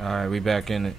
Alright, we back in it.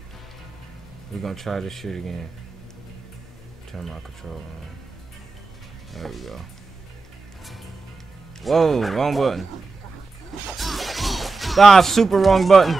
we gonna try this shit again. Turn my control on. There we go. Whoa, wrong button. Ah, super wrong button.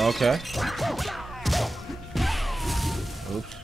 Okay. Oops.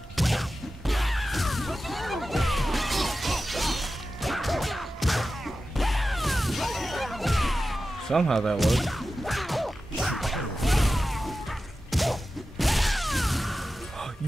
Somehow that worked.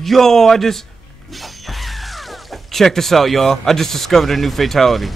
Yo, I just... Check this out, y'all. I just discovered a new fatality.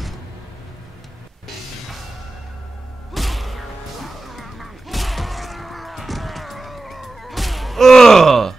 Ugh!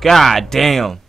God damn.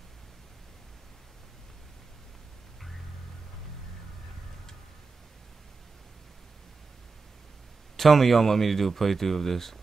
Tell me y'all want me to do a playthrough of this.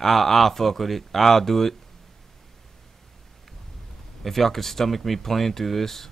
I'll, I'll fuck with it. I'll do it. If y'all could stomach me playing through this.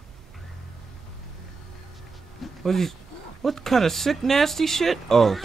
What is what kind of sick nasty shit? Oh.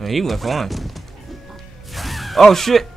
Man, he went fine. Oh shit.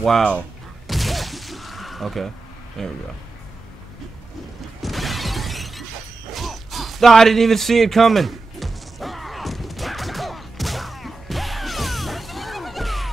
Wow. Okay. There we go. Oh, I didn't even see it coming.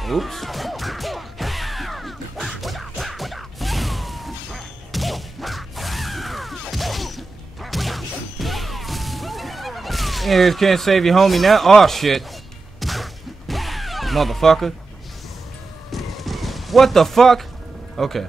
Oops. Yeah, can't save your homie now. Oh shit. Motherfucker. What the fuck? Okay.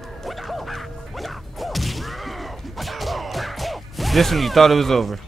This one you thought it was over.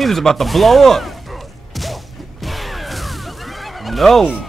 He was about to blow up. No.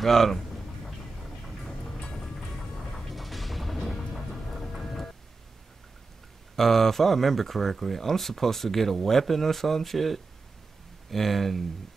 Got him. Uh, if I remember correctly, I'm supposed to get a weapon or some shit, and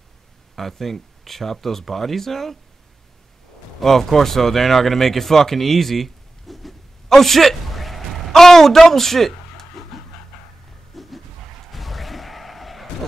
I think chop those bodies down. Oh, of course so. They're not gonna make it fucking easy. Oh shit! Oh, double shit!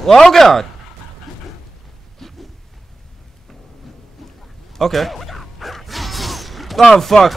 Oh god! Okay. Oh fuck!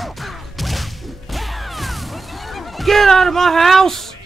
Get out of my house!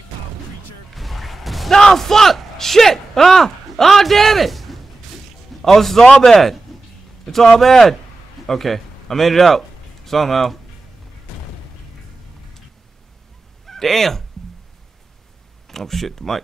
No fuck! Shit! Ah! Ah damn it! Oh, this is all bad. It's all bad. Okay, I made it out somehow. Damn. Oh shit, the mic.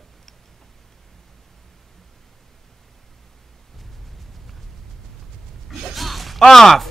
Ah,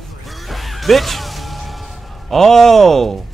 bitch. Oh.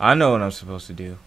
I know what I'm supposed to do.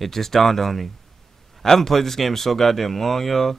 It just dawned on me. I haven't played this game in so goddamn long, y'all.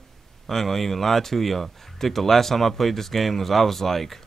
I ain't gonna even lie to y'all. I think the last time I played this game was I was like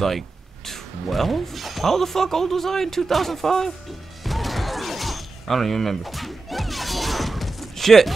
like 12? How the fuck old was I in 2005? I don't even remember. Shit.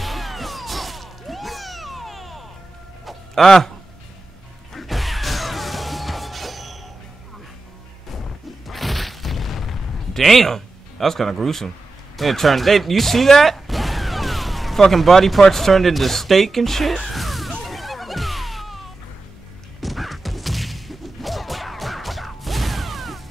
Ah. Damn. That was kind of gruesome. They turned. They. You see that? Fucking body parts turned into steak and shit.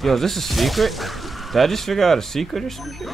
Yo, is this a secret? Did I just figure out a secret or something?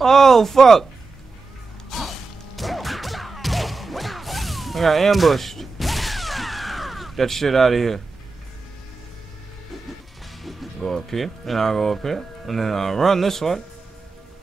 Oh, fuck! I got ambushed. That shit out of here. Go up here, and I'll go up here, and then I'll run this way.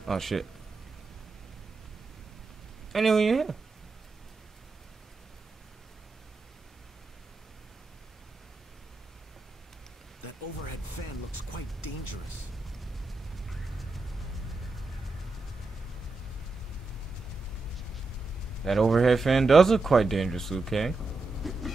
Oh shit. Anyway, yeah. Overhead fan looks quite dangerous. That overhead fan does look quite dangerous, okay? Eh?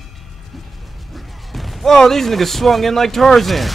Whoa, these niggas swung in like Tarzan.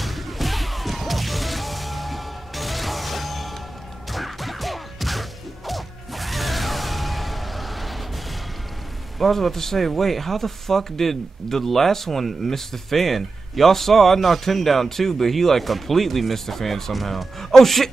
I was about to say, wait, how the fuck did the last one miss the fan? Y'all saw I knocked him down too, but he like completely missed the fan somehow. Oh shit!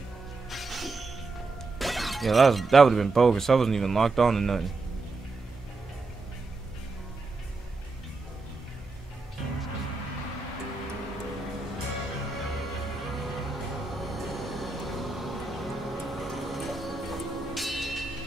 Yeah, that was that would have been bogus. I wasn't even locked on to nothing.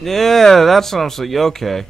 Yeah, that's what I'm saying. Okay.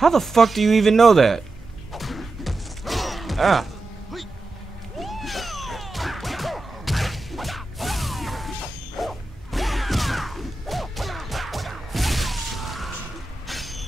How the fuck do you even know that? Ah.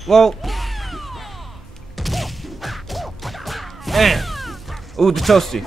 Well. Eh. Ooh, the toasty.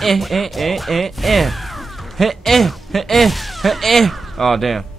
Eh, eh, eh, eh, eh. Eh, eh, eh, eh, eh, eh. Oh, damn.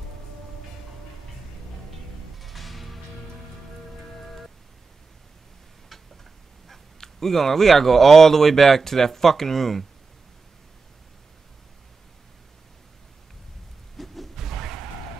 We gonna we gotta go all the way back to that fucking room.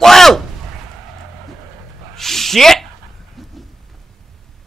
Whoa! Shit!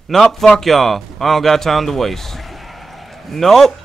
Nope, fuck y'all. I don't got time to waste. Nope.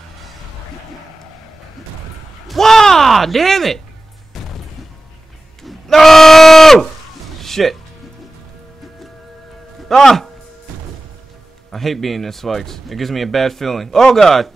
Wow, damn it! No! Shit. Ah! I hate being in spikes. It gives me a bad feeling. Oh god!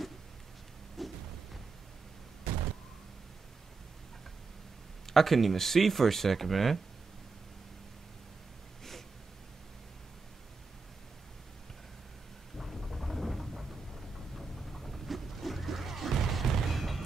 I couldn't even see for a second, man.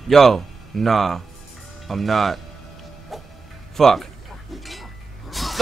Yo, nah. I'm not. Fuck.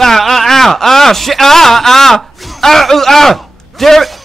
Ah, ah, ah, ah, shit, ah, ah, ah, ooh, ah, damn it,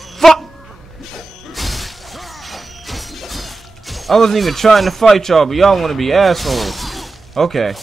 I wasn't even trying to fight y'all, but y'all want to be assholes. Okay.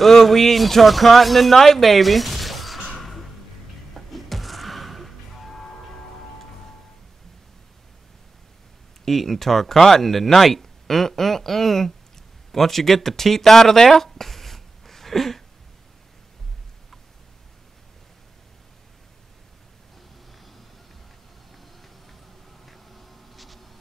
Oh, we eating tarkatan tonight, baby. Eating tarkatan tonight. Mm-mm-mm. Once you get the teeth out of there.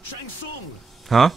Shang Tsung! Huh?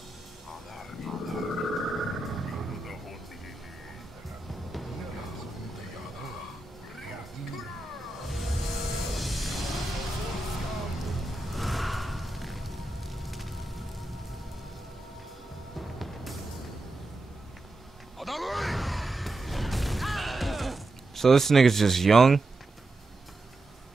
So this nigga's just young.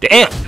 Damn.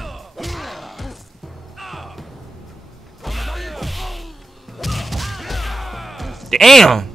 Damn.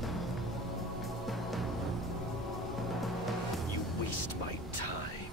You waste my time.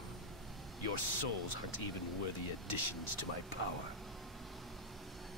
Your souls aren't even worthy additions to my power.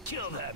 Kill them!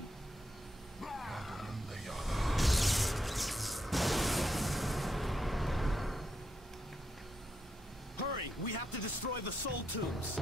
Hurry! We have to destroy the soul tubes!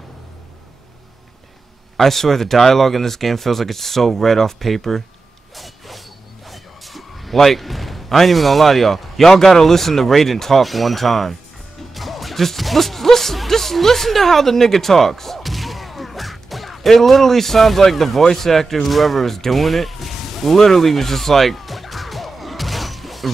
I swear the dialogue in this game feels like it's so read off paper. Like, I ain't even gonna lie to y'all. Y'all gotta listen to Raiden talk one time. Just listen, listen, just listen to how the nigga talks. It literally sounds like the voice actor, whoever was doing it, literally was just like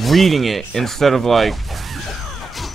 reading it instead of like,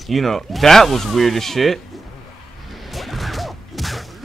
you know, that was weird as shit.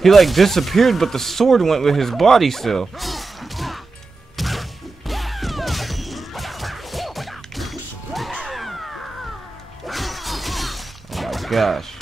He like disappeared, but the sword went with his body still. Gosh.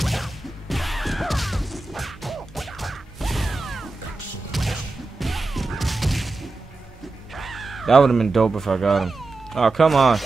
That would have been dope if I got him. Oh, come on.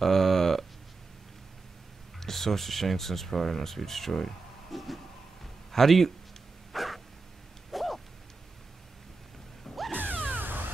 Uh, the source of Shang Tsung's power must be destroyed. How do you?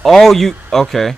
Oh, you okay?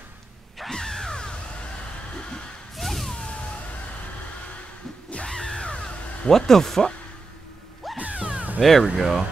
What the fuck? There we go.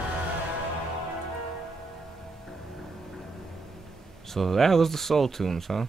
So that was the soul tombs, huh?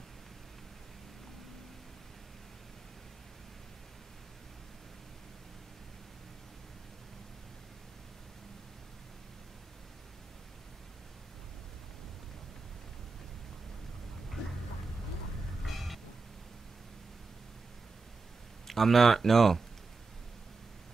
I'm not, no.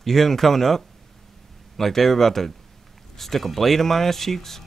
You hear them coming up? Like they were about to stick a blade in my ass cheeks?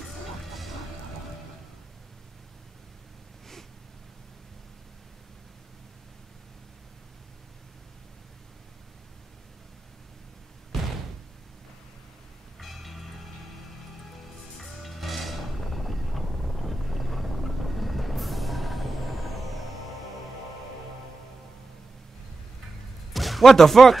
What the fuck?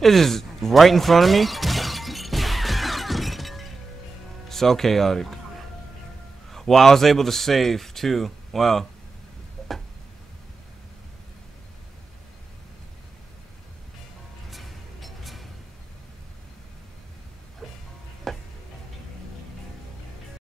It is right in front of me. So chaotic. Wow, I was able to save too. Wow.